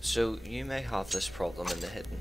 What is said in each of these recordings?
So you may have this problem in the hidden.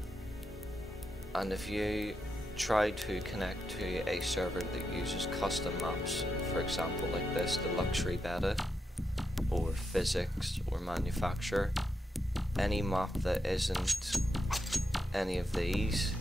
And if you try to connect to a server that uses custom maps, for example like this, the luxury beta, or physics, or manufacture, any map that isn't any of these,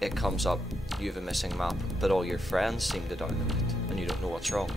it comes up, you have a missing map, but all your friends seem to download it, and you don't know what's wrong.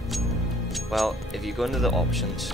Well, if you go into the options,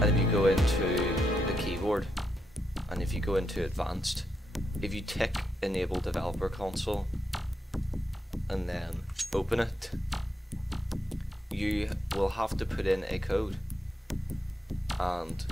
and if you go into keyboard, and if you go into advanced, if you tick enable developer console, and then open it, you will have to put in a code. And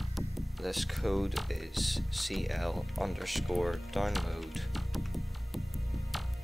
this code is CL underscore download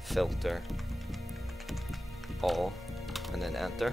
filter all and then enter.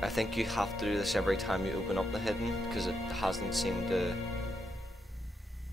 I think you have to do this every time you open up the hidden because it hasn't seemed to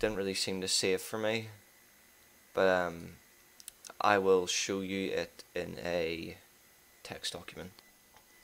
didn't really seem to save for me. But um I will show you it in a text document.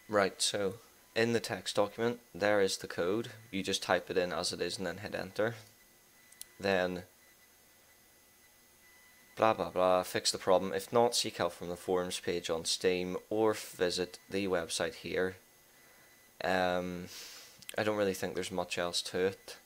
Right so in the text document there is the code. You just type it in as it is and then hit enter. Then blah blah blah fix the problem. If not seek help from the forums page on steam or visit the website here. Um, I don't really think there's much else to it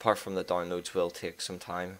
apart from the downloads will take some time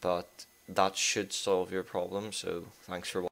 but that should solve your problem so thanks for watching